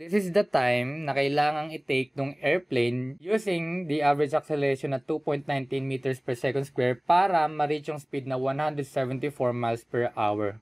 This is the time na kailangang i-take ng airplane using the average acceleration na 2.19 meters per second square para ma-reach yung speed na 174 miles per hour.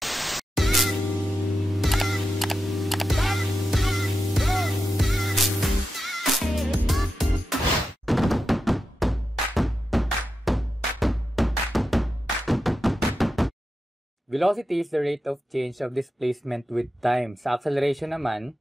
Velocity is the rate of change of displacement with time. Sa acceleration naman,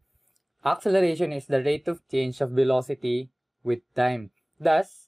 acceleration is the rate of change of velocity with time. Thus,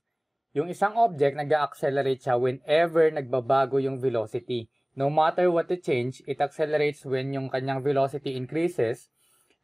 yung isang object nag-accelerate siya whenever nagbabago yung velocity. No matter what the change, it accelerates when yung kanyang velocity increases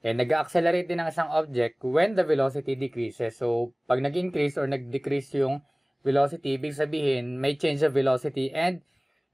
and nag-accelerate din ang isang object when the velocity decreases. So, pag nag-increase or nag-decrease yung velocity, ibig sabihin may change of velocity and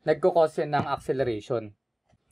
nagkukos yun ng acceleration.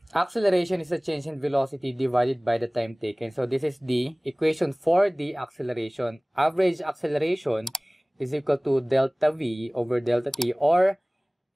Acceleration is the change in velocity divided by the time taken. So this is the equation for the acceleration. Average acceleration is equal to delta v over delta t or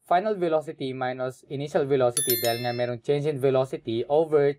final velocity minus initial velocity dahil nga merong change in velocity over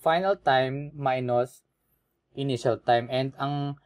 final time minus initial time. And ang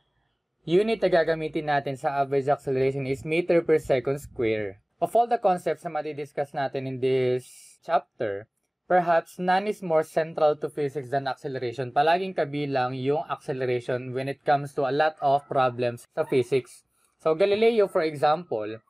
unit na gagamitin natin sa average acceleration is meter per second square. Of all the concepts na madidiscuss natin in this chapter, perhaps none is more central to physics than acceleration. Palaging kabilang yung acceleration when it comes to a lot of problems sa physics. So Galileo, for example,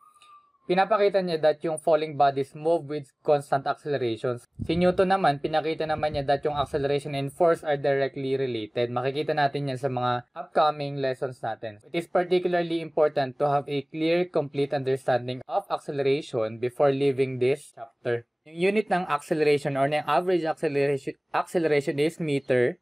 pinapakita niya that yung falling bodies move with constant accelerations. Si Newton naman, pinakita naman niya that yung acceleration and force are directly related. Makikita natin yan sa mga upcoming lessons natin. It is particularly important to have a clear, complete understanding of acceleration before leaving this chapter. Yung unit ng acceleration or ng average acceleration, acceleration is meter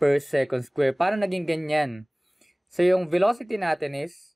per second square. Para naging ganyan? So, yung velocity natin is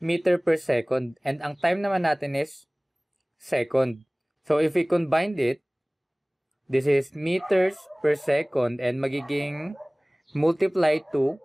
meter per second. And ang time naman natin is second. So, if we combine it, this is meters per second and magiging multiply to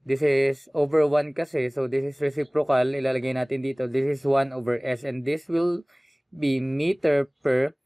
this is over 1 kasi. So, this is reciprocal. Ilalagay natin dito. This is 1 over s and this will be meter per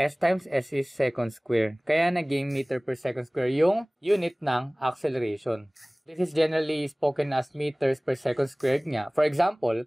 s times s is second square. Kaya naging meter per second square yung unit ng acceleration. This is generally spoken as meters per second squared nga. For example,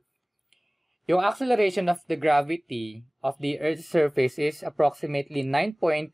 yung acceleration of the gravity of the Earth's surface is approximately 9.81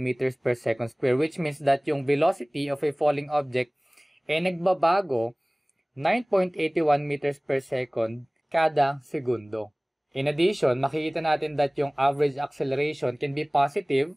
meters per second square which means that yung velocity of a falling object ay nagbabago 9.81 meters per second kada segundo. In addition, makikita natin that yung average acceleration can be positive,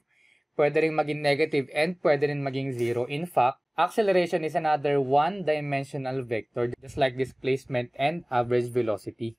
pwede rin maging negative, and pwede rin maging zero. In fact, acceleration is another one-dimensional vector just like displacement and average velocity.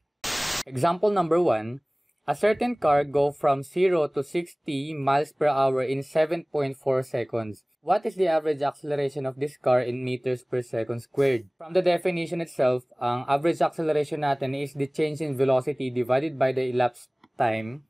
Example number 1, a certain car go from 0 to 60 miles per hour in 7.4 seconds. What is the average acceleration of this car in meters per second squared? From the definition itself, ang average acceleration natin is the change in velocity divided by the elapsed time,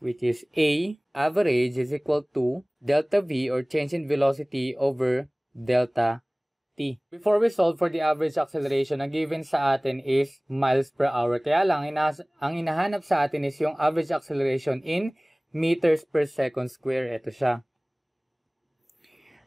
which is A, average is equal to delta V or change in velocity over delta t. Before we solve for the average acceleration, ang given sa atin is miles per hour. Kaya lang, ang hinahanap sa atin is yung average acceleration in meters per second square. Ito siya.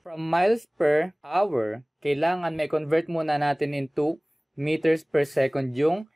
From miles per hour, kailangan may convert muna natin into meters per second yung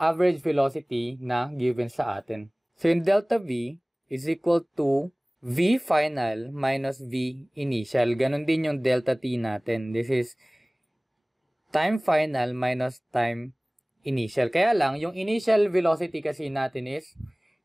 average velocity na given sa atin. So, yung delta V is equal to V final minus V initial. Ganon din yung delta T natin. This is time final minus time initial. Kaya lang, yung initial velocity kasi natin is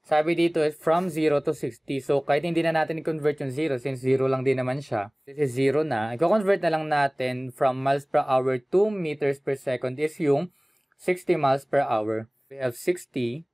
sabi dito is from 0 to 60. So, kahit hindi na natin i-convert yung 0, since 0 lang din naman siya, this is 0 na. I-convert na lang natin from miles per hour to meters per second is yung 60 miles per hour. We have 60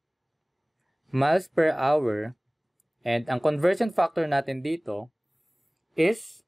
miles per hour. And ang conversion factor natin dito is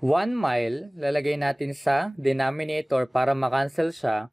1 mile. Lalagay natin sa denominator para makancel siya.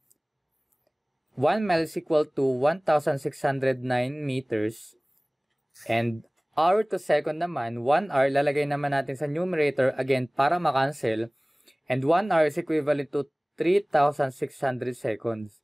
1 mile is equal to 1,609 meters. And hour to second naman, 1 hour lalagay naman natin sa numerator again para makancel. And 1 hour is equivalent to 3,600 seconds.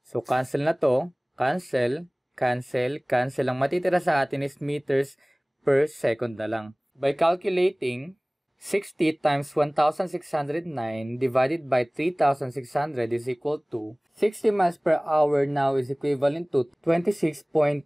So cancel na to. Cancel, cancel, cancel. Ang matitira sa atin is meters per second na lang. By calculating 60 times 1,609 divided by 3,600 is equal to 60 miles per hour now is equivalent to 26.82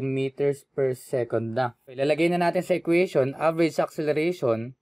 meters per second na. Ilalagay na natin sa equation, average acceleration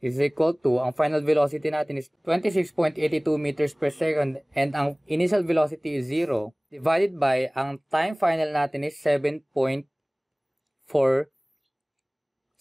is equal to, ang final velocity natin is 26.82 meters per second and ang initial velocity is 0 divided by, ang time final natin is 7.4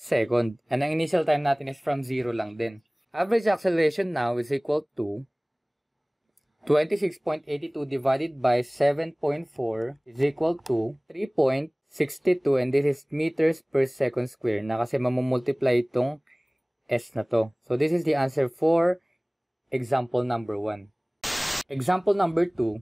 second. And ang initial time natin is from 0 lang din. Average acceleration now is equal to 26.82 divided by 7.4 is equal to 3.62 and this is meters per second square na kasi mamumultiply itong S na to. So this is the answer for example number 1. Example number 2.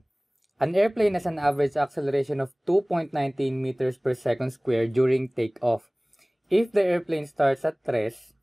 An airplane has an average acceleration of 2.19 meters per second square during takeoff. If the airplane starts at rest,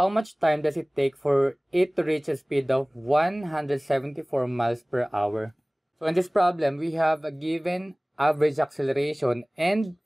how much time does it take for it to reach a speed of 174 miles per hour? So in this problem, we have a given average acceleration and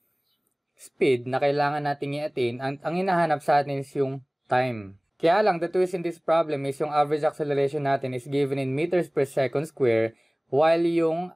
speed na kailangan natin i-attain. Ang, ang hinahanap sa atin is yung time. Kaya lang, the twist in this problem is yung average acceleration natin is given in meters per second square while yung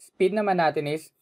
speed naman natin is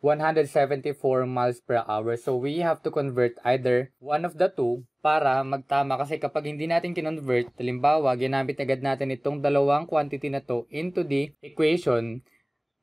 174 miles per hour. So, we have to convert either one of the two para magtama. Kasi kapag hindi natin kinonvert, halimbawa, ginamit agad natin itong dalawang quantity na to into the equation,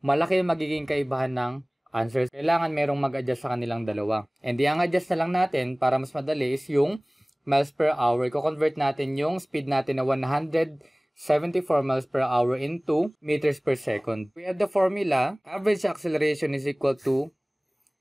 malaki magiging kaibahan ng answers. Kailangan merong mag-adjust sa kanilang dalawa. And ang adjust na lang natin para mas madali is yung miles per hour. Ko-convert natin yung speed natin na 100 74 miles per hour into meters per second. We have the formula, average acceleration is equal to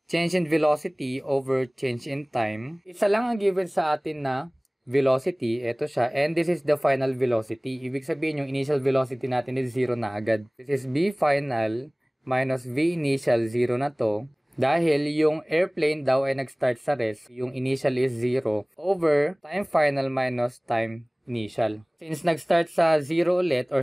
change in velocity over change in time. Isa lang ang given sa atin na velocity, ito siya, and this is the final velocity. Ibig sabihin yung initial velocity natin is 0 na agad. This is V final minus V initial, 0 na to. Dahil yung airplane daw ay nag-start sa rest, yung initial is 0, over time final minus time initial. Since nag-start sa 0 ulit or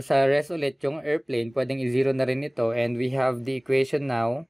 sa rest ulit yung airplane, pwedeng i-0 na rin ito. And we have the equation now,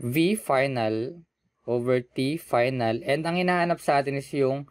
V final over T final. And ang hinahanap sa atin is yung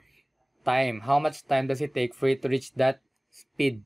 time. How much time does it take for it to reach that speed?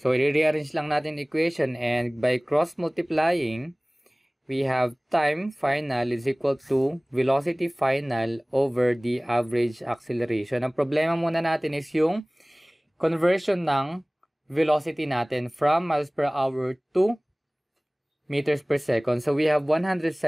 So, i-rearrange lang natin equation and by cross-multiplying, we have time final is equal to velocity final over the average acceleration. Ang problema muna natin is yung conversion ng velocity natin from miles per hour to meters per second. So we have 174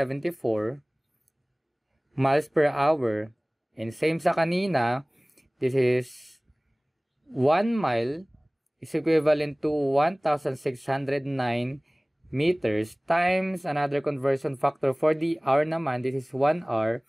miles per hour. And same sa kanina, this is 1 mile is equivalent to 1,609 meters times another conversion factor for the hour naman, this is 1 hour,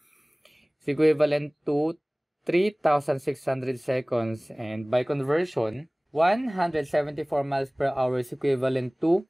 is equivalent to 3,600 seconds and by conversion, 174 miles per hour is equivalent to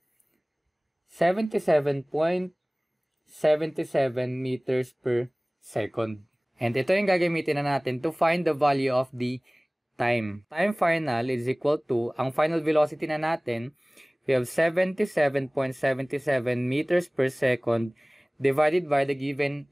77.77 meters per second. And ito yung gagamitin na natin to find the value of the time. Time final is equal to, ang final velocity na natin, we have 77.77 meters per second divided by the given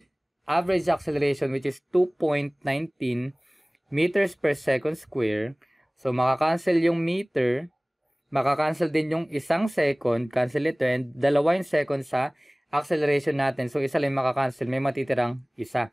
average acceleration which is 2.19 meters per second square. So, makakancel yung meter, makakancel din yung isang second, cancel ito, and dalawa yung second sa acceleration natin. So, isa lang makakancel, may matitirang isa.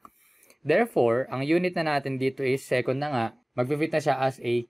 Therefore, ang unit na natin dito is second na nga, mag-fit na siya as a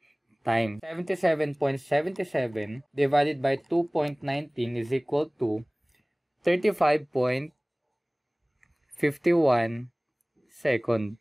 time. 77.77 divided by 2.19 is equal to 35.51 second.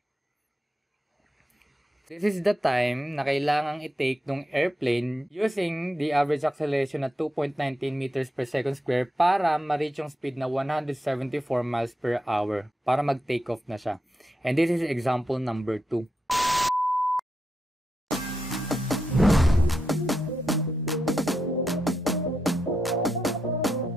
This is the time na kailangang i-take ng airplane using the average acceleration at 2.19 meters per second square para ma-reach yung speed na 174 miles per hour para mag-take off na siya. And this is example number 2.